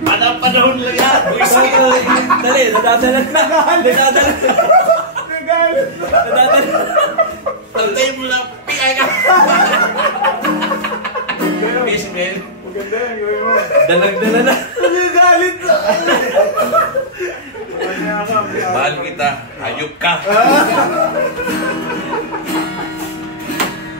Panahon panahon lang yan. Whiskey. Dali, nadadala na. Nadadala. Nagalit. Nadadala. Tantayin mo lang. Pikay ka. Miss Mel. Maganda yan, gawin mo. Dalag-dala na. Nagagalit na. Mahal kita. Ayup ka.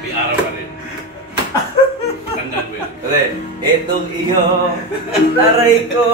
May araw mo yan. Dali, etong iyo, aray ko.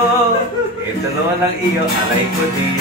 Ito naman ang iyo, aray ko din.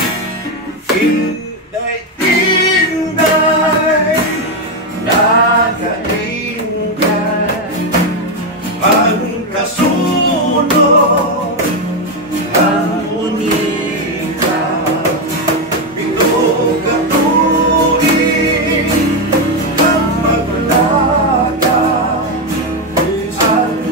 Inday,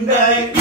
Inday,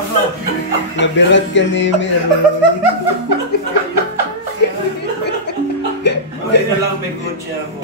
Ka. Nabirat ka ni Meron. Okay na lang, may kotse ako.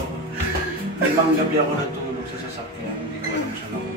Limang gabi ako natulog sa sasakyan. Hindi ko alam siya ako.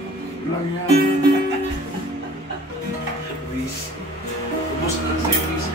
Iya. Wish. Ubus na sa wish.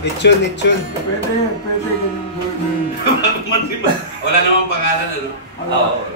Itchon, itchon. Pwede, pwede ganun. Matiba. Wala namang pangalan, ano? Oo.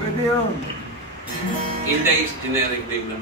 Pwede yun. Inday is generic name naman.